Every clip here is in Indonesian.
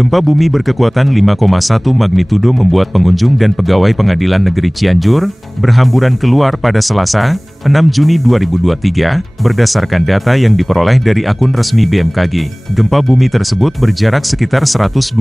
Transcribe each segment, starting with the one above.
Gempa bumi berkekuatan 5,1 magnitudo membuat pengunjung dan pegawai pengadilan negeri Cianjur, berhamburan keluar pada Selasa, 6 Juni 2023, berdasarkan data yang diperoleh dari akun resmi BMKG. Gempa bumi tersebut berjarak sekitar 126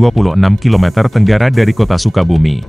km tenggara dari kota Sukabumi.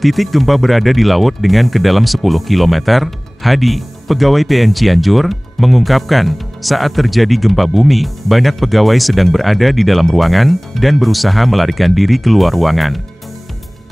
Titik gempa berada di laut dengan ke dalam 10 km, Hadi, pegawai PN Cianjur, mengungkapkan, saat terjadi gempa bumi, banyak pegawai sedang berada di dalam ruangan, dan berusaha melarikan diri keluar ruangan.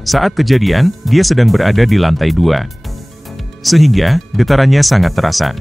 Saat kejadian, dia sedang berada di lantai dua. Sehingga, getarannya sangat terasa.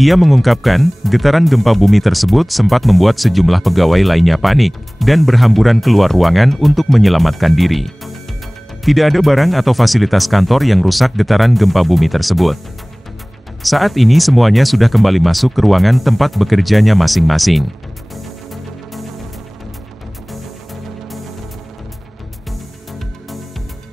Ia mengungkapkan, getaran gempa bumi tersebut sempat membuat sejumlah pegawai lainnya panik, dan berhamburan keluar ruangan untuk menyelamatkan diri. Tidak ada barang atau fasilitas kantor yang rusak getaran gempa bumi tersebut. Saat ini semuanya sudah kembali masuk ke ruangan tempat bekerjanya masing-masing.